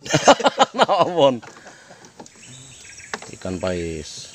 Nawon. Ikan pais.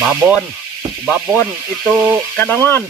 Babon. Babon itu kanaman.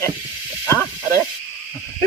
Hah? Ada? ya?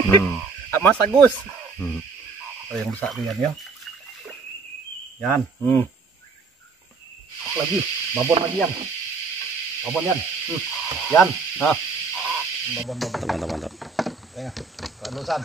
Hmm. Mas Agus. Hmm. Oh, yang besar tuh Yan ya. Yan. Hmm. Apa lagi? Babon lagi Yan. Babon Yan. Hmm. Yan. Nah. Babon babon. Mantap. Ya. Kehalusan.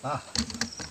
Nah.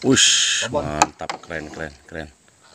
Ush, Babon. mantap, keren, keren, keren.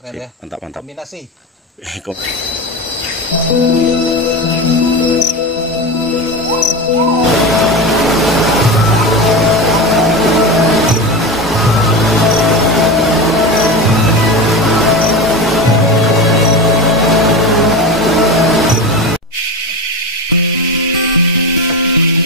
Keren Sip, ya. Mantap, mantap. Kombinasi. Kom-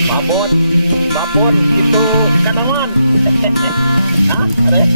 Babon. Babon itu kanaman. Hah? Ada? ya?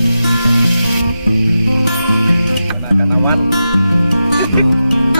Mana kanaman?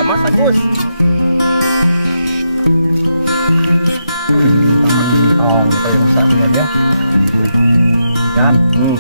Mas Agus. Lintang-lintang apa yang tuh Yan ya. Hmm.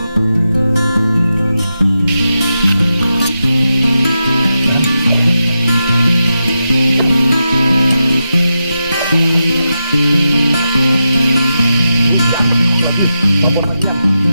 Yan. Lagi. Babon lagi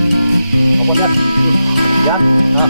ขอบคุณยันยันนะ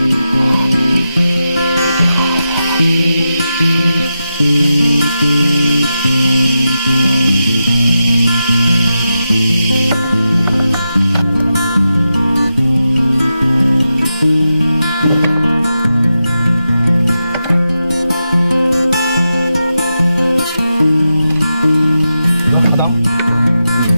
อาต้อง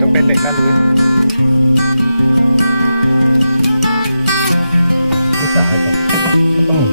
ต้องเป็นเด็กด้านนี้ Kita aja. Ketemu.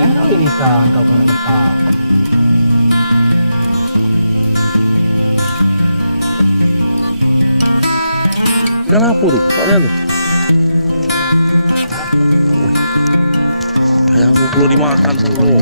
Yang kali ini kan kau kena lepas. Apa tuh? Soalnya tuh. Ayam aku perlu dimakan dulu.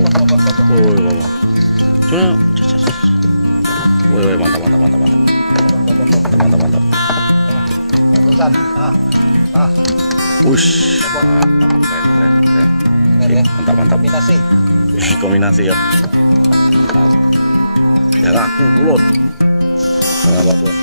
Woi, cas, cas. Woi, woi, mantap, mantap, mantap, mantap, mantap, mantap, mantap. Lulusan. Ah. Ah. Ush, mantap, keren, keren, keren. Keren Sip, ya. mantap, mantap. Kombinasi. Kombinasi ya. Mantap. Jangan aku mulut. Tengah babon.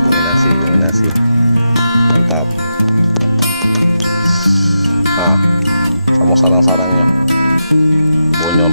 Kombinasi, kombinasi. Mantap. Nah, sama sarang-sarangnya. Bonyon.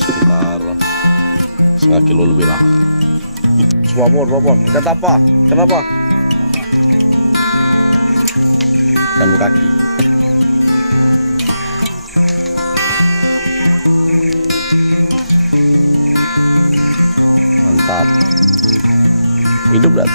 Sekitar setengah kilo lebih lah. Babon, babon. Ikan apa? Kenapa? Ikan kaki. Mantap. Hidup dah.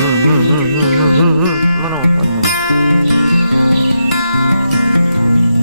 Hmm, hmm, hmm, hmm, hmm, hmm, hmm. Mana, mana, mana.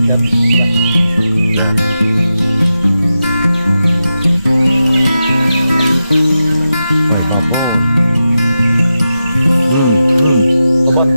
Dan dah. Dah. Woi, babon. Hmm, hmm, Babon.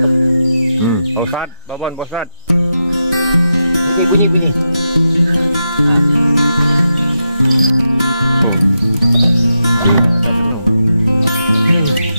hmm. Pak Ustad, babon, Pak Ustad. Bunyi bunyi bunyi. Oh. Dia tak penuh.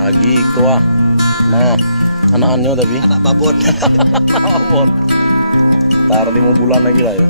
Lagi tua. Nah, anak-anaknya tapi. Anak babon. Nawon. Tar lima bulan lagi lah ya.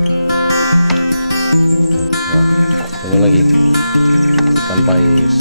Nah, ini lagi ikan pais.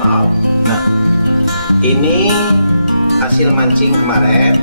Wow. Nah, ini hasil mancing kemarin.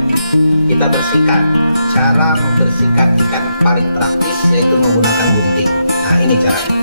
Kita bersihkan. Cara membersihkan ikan paling praktis yaitu menggunakan gunting. Nah, ini caranya.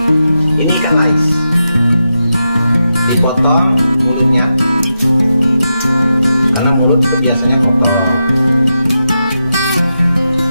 Ini ikan lais. Dipotong mulutnya. Karena mulut itu biasanya kotor.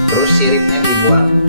Terus siripnya dibuang.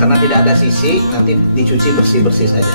karena tidak ada sisi nanti dicuci bersih bersih saja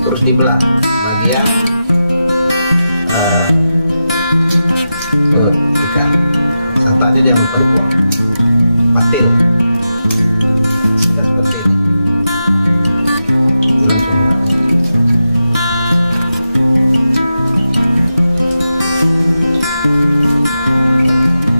terus dibelah bagian eh uh, ikan santannya jangan lupa dibuang patil kita seperti ini. Langsung.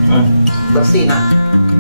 Hmm, bersih nah.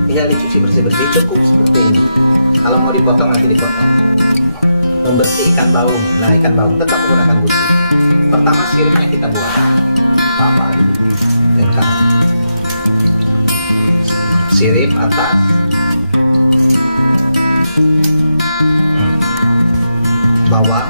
Tinggal dicuci bersih bersih cukup seperti ini. Kalau mau dipotong nanti dipotong. Membersih ikan baung nah ikan baung tetap menggunakan gunting pertama siripnya kita buang. Apa apa ini. Dan kanan sirip atas Hmm. bawah.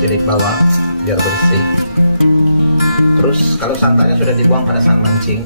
Sirip bawah biar bersih. Terus kalau santannya sudah dibuang pada saat mancing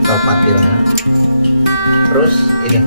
atau patilnya. Terus ini.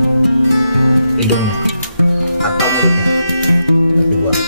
Hidungnya. Atau mulutnya. Terus dibuang.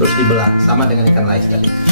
Terus dibelah sama dengan ikan lais tadi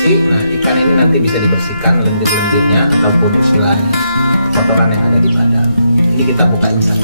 sisi nah ikan ini nanti bisa dibersihkan lendir-lendirnya ataupun istilahnya kotoran yang ada di badan ini kita buka insang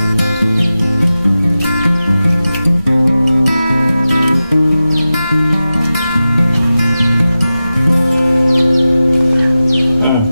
Hmm.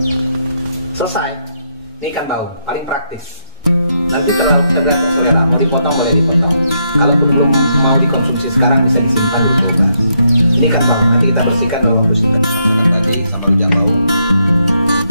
Selesai. Ini ikan bau, paling praktis. Nanti tergantung selera, mau dipotong boleh dipotong. Kalaupun belum mau dikonsumsi sekarang bisa disimpan di kulkas. Ini bau, nanti kita bersihkan dalam waktu singkat. Makan tadi sambal rujak bau.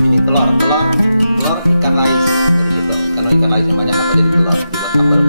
Ini telur, telur, telur ikan lais dari situ. Karena ikan laisnya banyak, apa jadi telur dibuat sambal.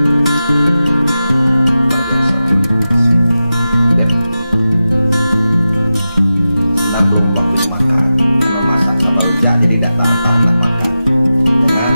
Luar biasa. Dep. Benar belum waktunya makan karena masak sambal rujak jadi tidak tahan-tahan nak makan dengan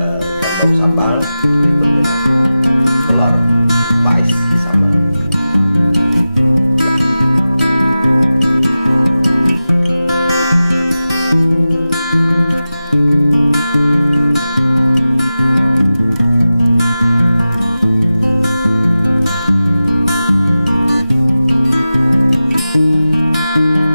eh, ikan bau sambal berikut dengan telur pais